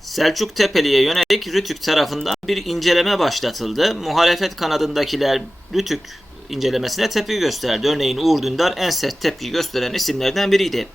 Selçuk Tepeli'ye yönelik Rütük tarafından bir inceleme başlatıldı. Muhalefet kanadındakiler Rütük incelemesine tepki gösterdi. Örneğin Uğur Dündar en sert tepki gösteren isimlerden biriydi.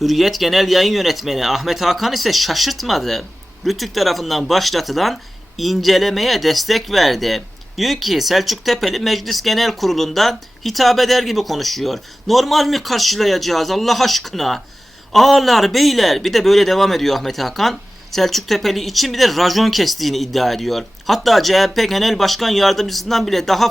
Hürriyet Genel Yayın Yönetmeni Ahmet Hakan ise şaşırtmadı. Rütük tarafından başlatılan incelemeye destek verdi. Diyor ki Selçuk Tepeli Meclis Genel Kurulu'nda hitap eder gibi konuşuyor. Normal mi karşılayacağız Allah aşkına? Ağalar, beyler bir de böyle devam ediyor Ahmet Hakan. Selçuk Tepeli için bir de racon kestiğini iddia ediyor. Hatta CHP Genel Başkan Yardımcısından bile daha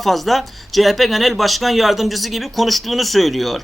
fazla CHP Genel Başkan Yardımcısı gibi konuştuğunu söylüyor.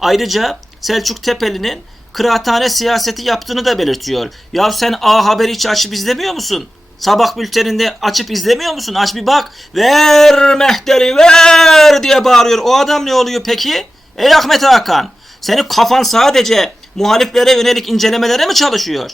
Ayrıca Selçuk Tepeli'nin kıraathane siyaseti yaptığını da belirtiyor. Ya sen A Haber'i hiç açıp izlemiyor musun? Sabah bülteninde açıp izlemiyor musun? Aç bir bak. Ver mehteri ver diye bağırıyor. O adam ne oluyor peki? Ey Ahmet Hakan. Senin kafan sadece muhaliflere yönelik incelemelere mi çalışıyor?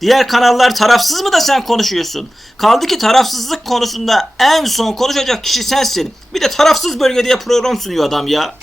Diğer kanallar tarafsız mı da sen konuşuyorsun? Kaldı ki tarafsızlık konusunda en son konuşacak kişi sensin. Bir de tarafsız bölge diye program sunuyor adam ya.